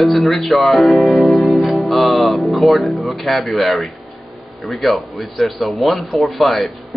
let's enrich our uh, chord vocabulary. Here we go. It's, there's a 1, 4, 5. See,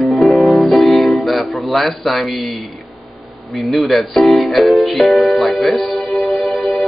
that from last time we we knew that C, F, G was like this.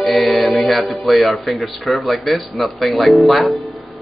And we have to play our fingers curved like this, not playing like flat.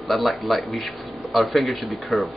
But like, like we our fingers should be curved.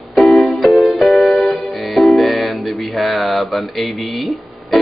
And then we have an A, D, E. A,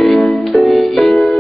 D, E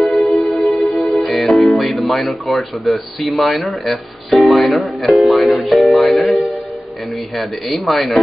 and we play the minor chords with the C minor, F, C minor, F minor, G minor, and we had the A minor,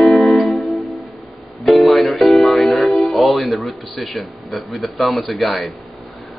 D minor, E minor, all in the root position the, with the thumb as a guide.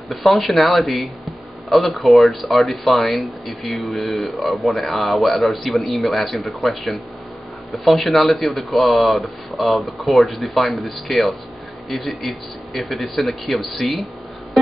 The functionality of the chords are defined if you uh, want to uh, receive an email asking the question. The functionality of the, uh, the, of the chords is defined by the scales. If, it, it's, if it is in the key of C,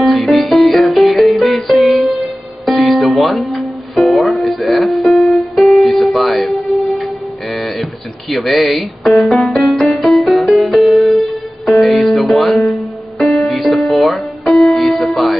C, D, E, F, G, A, B, C. C is the 1, 4 is the F, G is the 5. And if it's in key of A, A is the 1, D is the 4, E is the 5,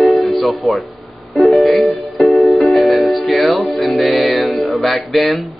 and so forth. Okay? And then the scales, and then uh, back then,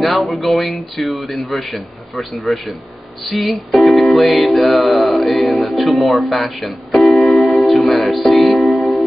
now we're going to the inversion, the first inversion. C can be played uh, in a two more fashion, two manners. C,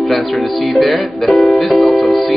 transfer the C there. This is also C,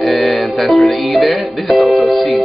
and transfer the E there. This is also C.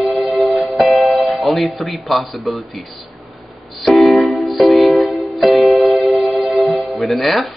Only three possibilities: C, C, C. With an F,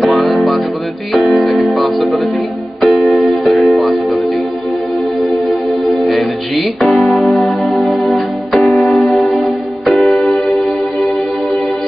one possibility. Second possibility. G.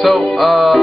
So, uh,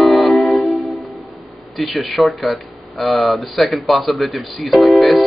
teach you a shortcut. Uh, the second possibility of C is like this.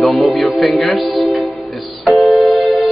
Don't move your fingers. Is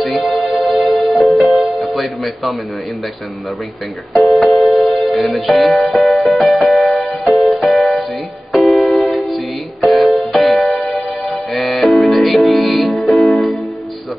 see? I played with my thumb and the index and the ring finger. And the G.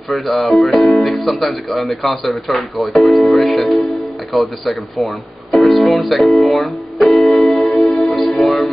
first uh, version. Sometimes in the conservatory call it first inversion. I call it the second form. First form, second form, first form,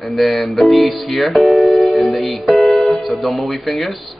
and then the D is here, and the E. So don't move your fingers.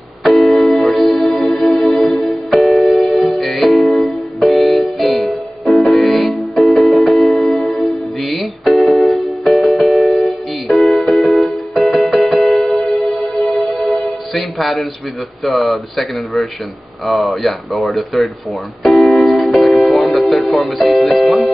Patterns with the th uh, the second inversion. Uh, yeah, or the third form. Second form, the third form is this one.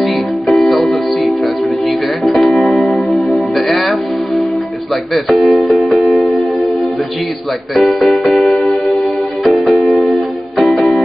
C, also C, transfer the G there. The F is like this. The G is like this.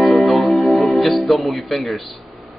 So don't just don't move your fingers.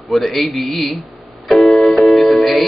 With the A, D, E, this is an A,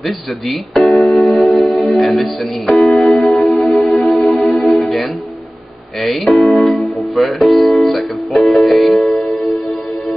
this is a D, and this is an E. Again, A, first, second, fourth, A,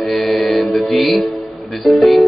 and the D, this is D,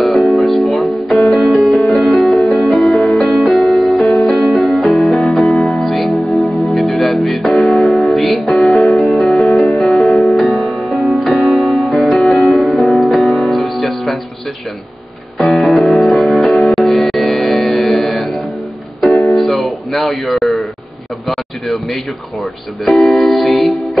you're you have gone to the major chords of the C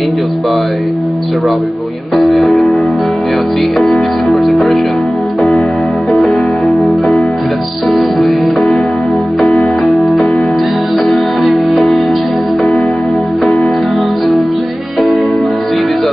Angels by Sir Robbie Williams. And, yeah, see, it's, is the first version. That's the way.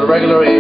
Regular A.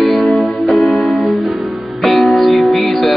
B. See, B is a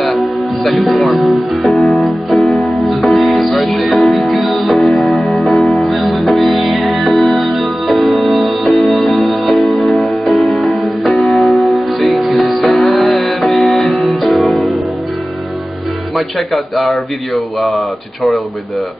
second form. might check out our video uh, tutorial with the,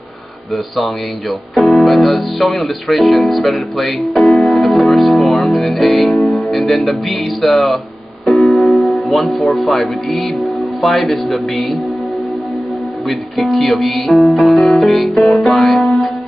the song Angel. But uh, showing illustration, it's better to play the first form and then A, and then the B is the 1, 4, 5. With E, 5 is the B, with key of E, 1, 2, 3, 4, 5.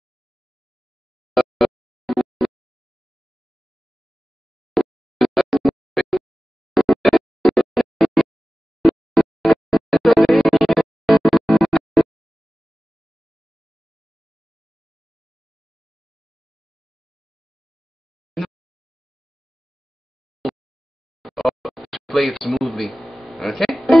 Play it smoothly. Okay? Thank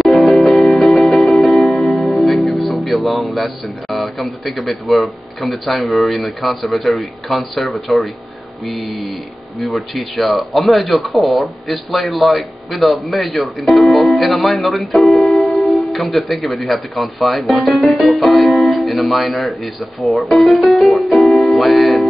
you. This will be a long lesson. Uh, come to think of it, we're come the time we were in the conservatory. Conservatory, we we were teach uh, a major chord is played like with a major interval and a minor interval. Come to think of it, you have to count five. One, two, three, four, five. And a minor is a four. One, two, three, four. When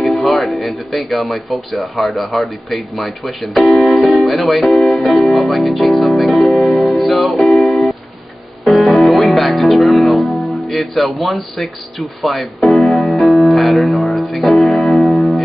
Let's make it hard. And to think, uh, my folks uh, hard, uh, hardly paid my tuition. Anyway, hope I can change something. So, going back to terminal, it's a 1625 pattern or thing up here.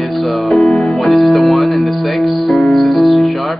Is uh, one this is the one and the six. This is C sharp.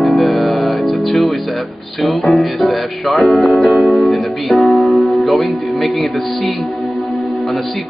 And the it's a two is the F two is the F sharp. And the B. Going to making it the C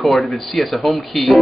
chord with C as a home key. Then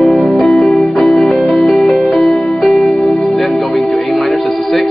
going to A minor as a six.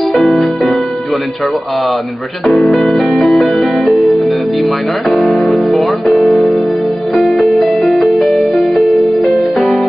Do an interval, uh, an inversion. And then a D minor with form.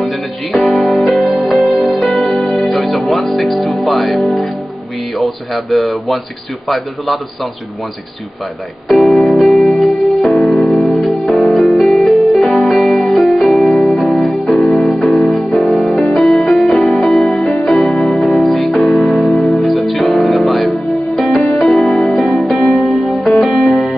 And then a G. So it's a one six two five. We also have the one six two five. There's a lot of songs with one six two five like.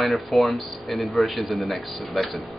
Minor forms and inversions in the next lesson.